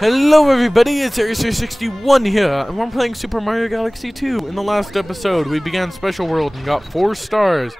Hello everybody, it's Acer61 here, and we're playing Super Mario Galaxy 2. In the last episode, we began Special World and got 4 stars.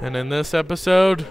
And in this episode,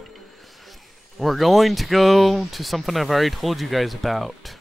we're going to go to something I've already told you guys about.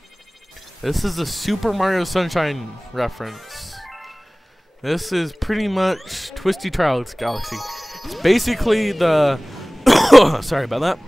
This is the Super Mario Sunshine reference. This is pretty much Twisty Trials Galaxy. It's basically the... sorry about that.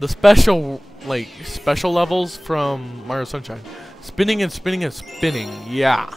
The special like special levels from Mario Sunshine. Spinning and spinning and spinning. Yeah.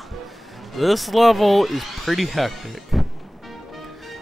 This level is pretty hectic.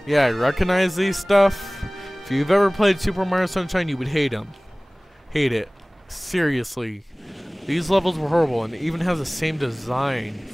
Yeah, I recognize these stuff. If you've ever played Super Mario Sunshine, you would hate them. Hate it. Seriously. These levels were horrible, and it even has the same design.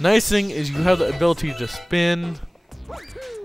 Nice thing is you have the ability to spin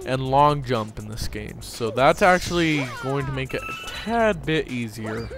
and long jump in this game. So that's actually going to make it a tad bit easier.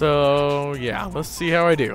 So yeah, let's see how I do.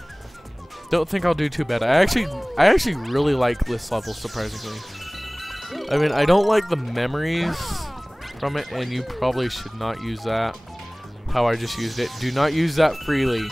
Don't think I'll do too bad. I actually, I actually really like this level, surprisingly. I mean, I don't like the memories from it, and you probably should not use that. How I just used it. Do not use that freely.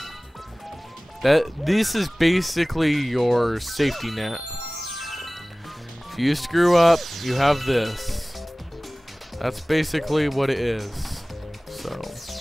That this is basically your safety net. If you screw up, you have this. That's basically what it is. So.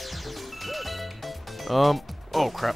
Um, oh crap.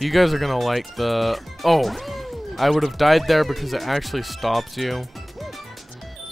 You guys are gonna like the, oh, I would have died there because it actually stops you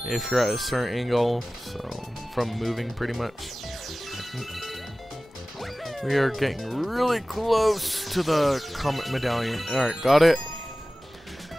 if you're at a certain angle, so, from moving pretty much. We are getting really close to the Comet Medallion. Alright, got it.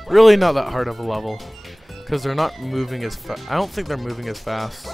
Really not that hard of a level. Because they're not moving as fast. I don't think they're moving as fast.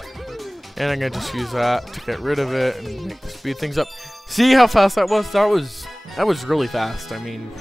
And I'm going to just use that to get rid of it and speed things up. See how fast that was? That was that was really fast. I mean,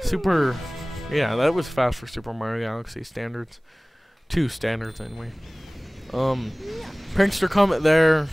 super, yeah, that was fast for Super Mario Galaxy standards. Two standards anyway. Um, Prankster Comet there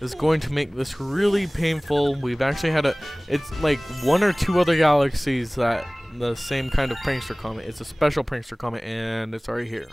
is going to make this really painful. We've actually had a, it's like one or two other galaxies that the same kind of Prankster Comet. It's a special Prankster Comet and it's already here.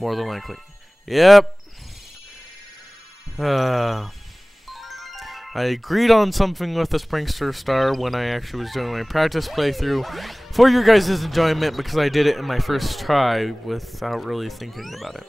More than likely. Yep. Uh, I agreed on something with the Prankster Star when I actually was doing my practice playthrough for your guys' enjoyment because I did it in my first try without really thinking about it.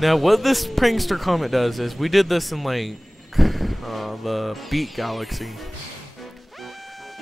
Now, what this Prankster Comet does is we did this in like uh, the Beat Galaxy.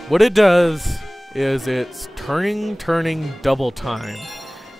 What it does is it's turning, turning, double time.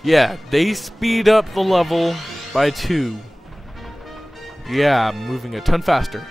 Yeah, they speed up the level by two. Yeah, moving a ton faster.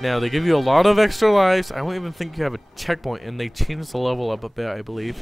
Now, they give you a lot of extra lives. I don't even think you have a checkpoint, and they changed the level up a bit, I believe.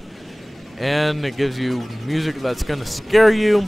And it gives you music that's going to scare you.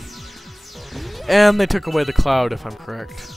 And they took away the cloud, if I'm correct.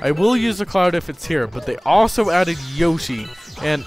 I will use the cloud if it's here, but they also added Yoshi. And,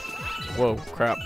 whoa, crap.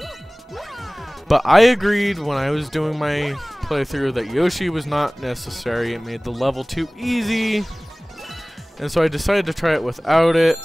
But I agreed when I was doing my playthrough that Yoshi was not necessary. It made the level too easy. And so I decided to try it without it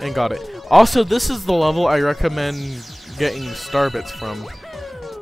and got it. Also, this is the level I recommend getting star bits from.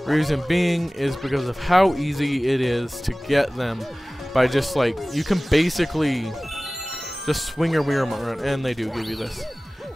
Reason being is because of how easy it is to get them by just like, you can basically just swing your Wii remote around, and they do give you this.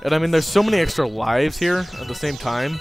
And I mean, there's so many extra lives here at the same time.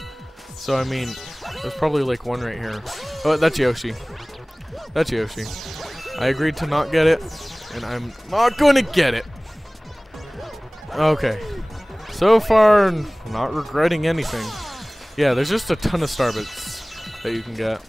So I mean, there's probably like one right here. Oh, that's Yoshi. That's Yoshi. I agreed to not get it, and I'm not going to get it. Okay. So far, not regretting anything. Yeah, there's just a ton of starbits that you can get.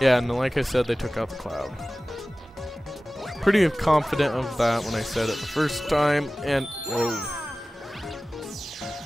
Yeah, and like I said, they took out the cloud. Pretty confident of that when I said it the first time, and whoa.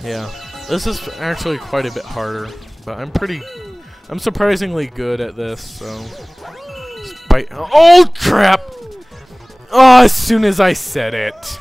Yeah, this is actually quite a bit harder, but I'm pretty, I'm surprisingly good at this, so. Spite, oh crap! Oh, as soon as I said it.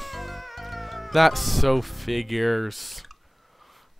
That so figures.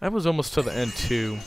I was almost to the end too.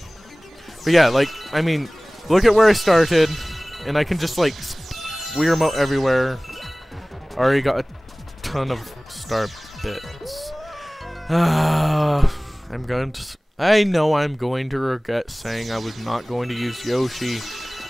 But yeah, like, I mean, look at where I started, and I can just like Wii remote everywhere. Already got a ton of star bits. I'm going to. I know I'm going to regret saying I was not going to use Yoshi,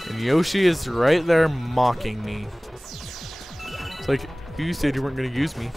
and Yoshi is right there mocking me. It's like you said you weren't going to use me.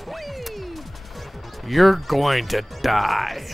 You're going to die.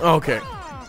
Okay.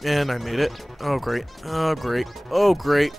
And I made it. Oh, great. Oh, great. Oh, great.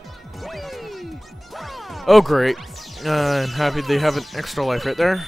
Oh, great. Uh, I'm happy they have an extra life right there.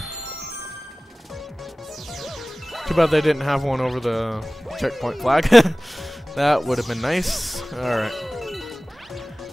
Too bad they didn't have one over the checkpoint flag. that would have been nice. Alright.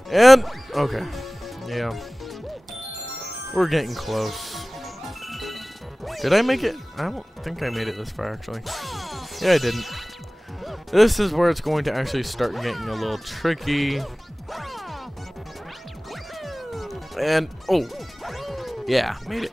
And, okay. Yeah. We're getting close. Did I make it? I don't think I made it this far, actually. Yeah, I didn't. This is where it's going to actually start getting a little tricky. And, oh, yeah, made it.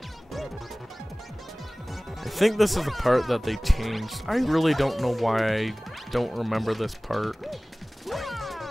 I think this is the part that they changed. I really don't know why I don't remember this part.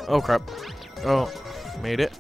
Oh, crap. Oh, made it.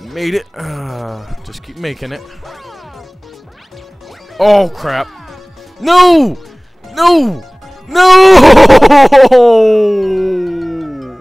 Made it. Uh, just keep making it. Oh, crap. No! No! No!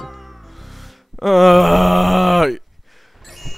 Uh,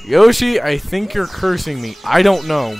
Yoshi, I think you're cursing me. I don't know.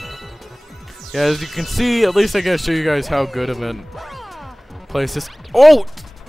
Yeah, as you can see, at least I gotta show you guys how good of a place this. Oh!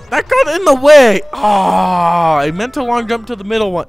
That got in the way! Ah! I meant to long jump to the middle one.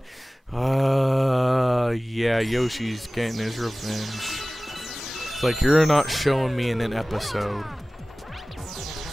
Uh, yeah, Yoshi's getting his revenge. It's like you're not showing me in an episode.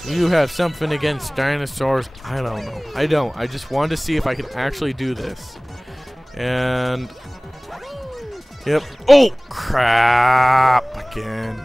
You have something against dinosaurs? I don't know. I don't. I just wanted to see if I could actually do this. And... Yep. Oh, crap. Again.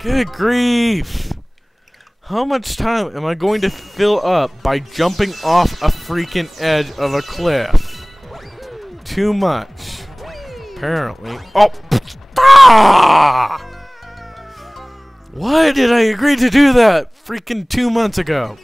Good grief. How much time am I going to fill up by jumping off a freaking edge of a cliff? Too much. Apparently. Oh! Ah! Why did I agree to do that freaking two months ago?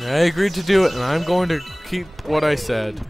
I agreed to do it, and I'm going to keep what I said.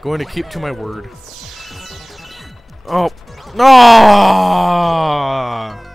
Going to keep to my word. Oh. No!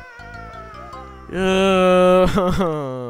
Yeah.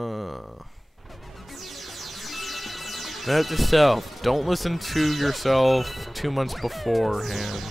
That yourself. Don't listen to yourself two months beforehand.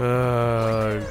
Ugh.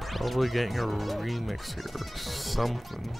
Probably getting a remix here or something.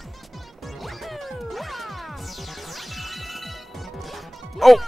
Oh!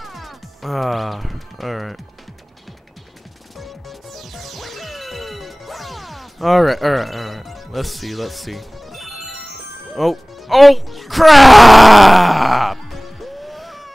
Ah, alright. Alright, alright, alright. Let's see, let's see. Oh, oh, crap!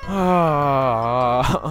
Ah.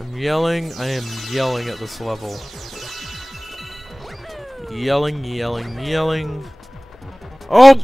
I'm yelling, I am yelling at this level. Yelling, yelling, yelling. Oh!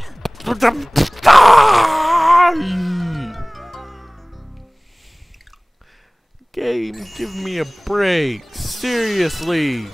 Game, give me a break. Seriously.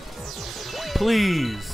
Please.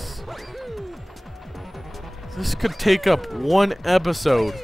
This could take up one episode.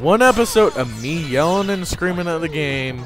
One episode of me yelling and screaming at the game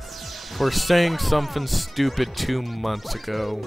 for saying something stupid two months ago.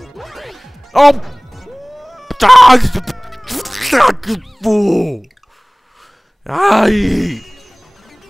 Oh! Fool! Aye!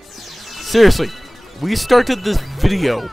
Seriously, we started this video,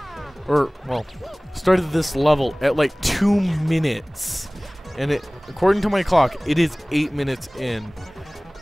or, well, started this level at like two minutes. And it, according to my clock, it is eight minutes in.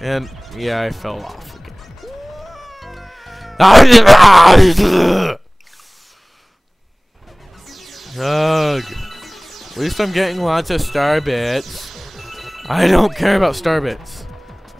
And, yeah, I fell off again. Ugh. At least I'm getting lots of star bits. I don't care about star bits.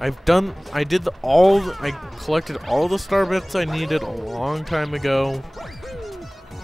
I've done, I did the, all, I collected all the star bits I needed a long time ago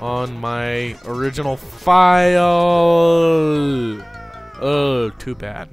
on my original file. Oh, too bad.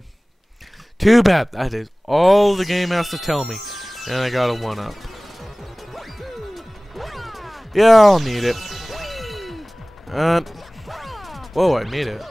Too bad. That is all the game has to tell me. And I got a one up. Yeah, I'll need it. Uh, whoa, I made it.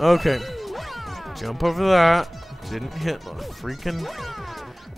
Okay. Jump over that. Didn't hit the freaking...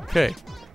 Okay.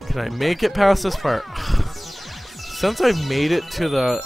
Can I make it past this part? Since I've made it to the...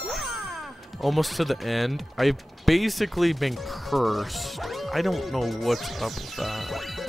Almost to the end, I've basically been cursed. I don't know what's up with that.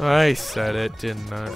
I said it, didn't I?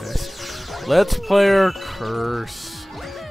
Let's player curse.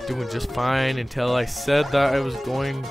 Doing just fine until I said that I was going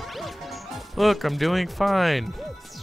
Look, I'm doing fine.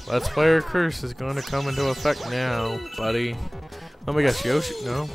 Let's Player Curse is going to come into effect now, buddy. Let me guess, Yoshi? No.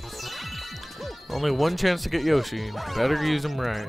Only one chance to get Yoshi. Better use him right.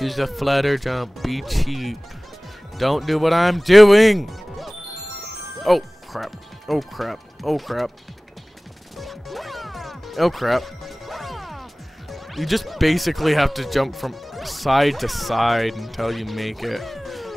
Use the flutter jump. Be cheap. Don't do what I'm doing! Oh, crap. Oh, crap. Oh, crap. Oh, crap. You just basically have to jump from side to side until you make it.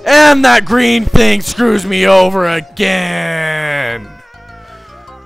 And that green thing screws me over again!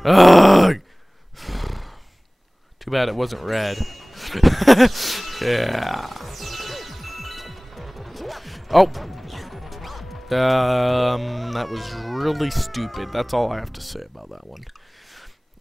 Ugh! Too bad it wasn't red. yeah. Oh! Um, that was really stupid. That's all I have to say about that one.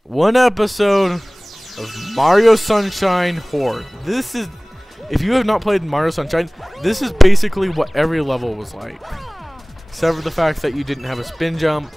One episode of Mario Sunshine Horror. This is if you have not played Mario Sunshine, this is basically what every level was like. Except for the fact that you didn't have a spin jump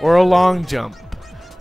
or a long jump.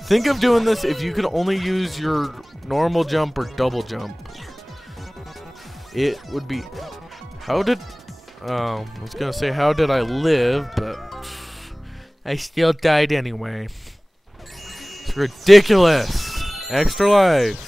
Think of doing this if you could only use your normal jump or double jump. It would be... How did... Oh, I was to say how did I live, but... I still died anyway. It's ridiculous! Extra life!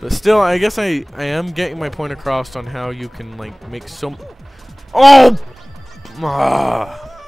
But still, I guess I, I am getting my point across on how you can, like, make some... Oh! Ah,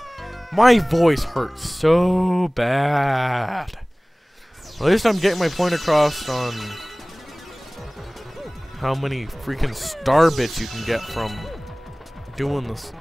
my voice hurts so bad. At least I'm getting my point across on how many freaking star bits you can get from doing this.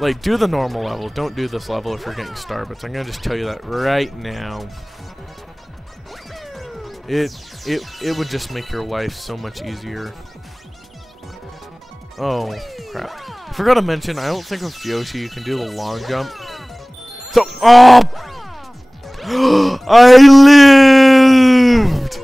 Like, do the normal level. Don't do this level if you're getting star bits. I'm going to just tell you that right now. It it it would just make your life so much easier. Oh crap! I forgot to mention. I don't think with Yoshi you can do the long jump. So oh, I lived,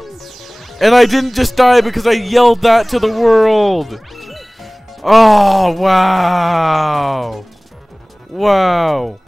and I didn't just die because I yelled that to the world. Oh wow! Wow!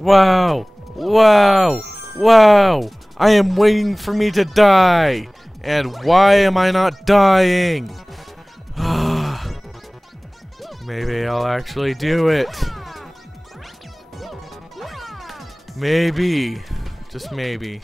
Wow! Wow! Wow! I am waiting for me to die. And why am I not dying? Maybe I'll actually do it. Maybe. Just maybe.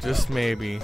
Just maybe.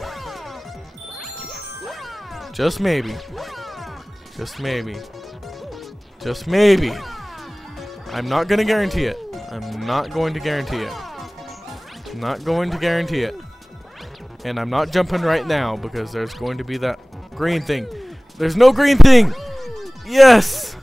Just maybe. Just maybe. Just maybe. I'm not gonna guarantee it. I'm not going to guarantee it. Not going to guarantee it. And I'm not jumping right now because there's going to be that green thing. There's no green thing! Yes!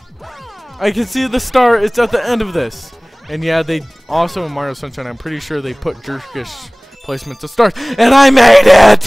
I can see the star. It's at the end of this. And yeah, they also in Mario Sunshine, I'm pretty sure they put jerkish placements of stars. And I made it!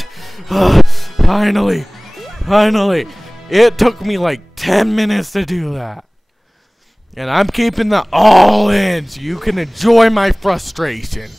finally. Finally. It took me like 10 minutes to do that. And I'm keeping the all in so you can enjoy my frustration.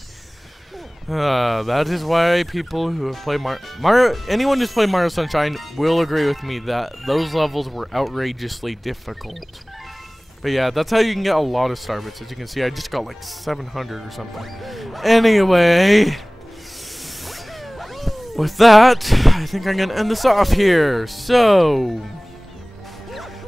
Uh, that is why people who have played Mar Mario, anyone who's played Mario Sunshine will agree with me that those levels were outrageously difficult. But yeah, that's how you can get a lot of star bits. As you can see, I just got like 700 or something. Anyway, with that, I think I'm going to end this off here. So,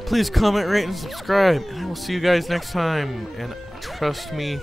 please comment, rate, and subscribe. And I will see you guys next time. And trust me,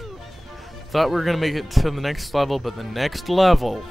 Thought we were going to make it to the next level, but the next level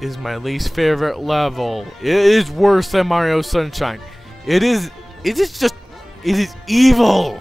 is my least favorite level. It is worse than Mario Sunshine. It is, it is just, it is evil.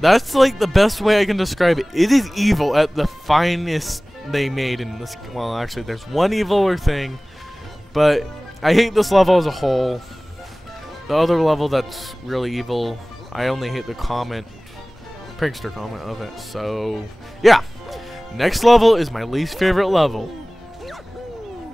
That's like the best way I can describe it. It is evil at the finest they made in this. Well, actually, there's one eviler thing, but I hate this level as a whole. The other level that's really evil, I only hate the comet prankster comet of it. So, yeah. Next level is my least favorite level.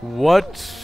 What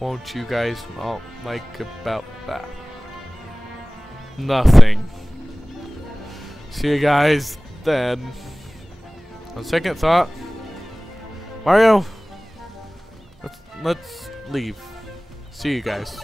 won't you guys not like about that? Nothing. See you guys then. On second thought, Mario, let's, let's leave. See you guys.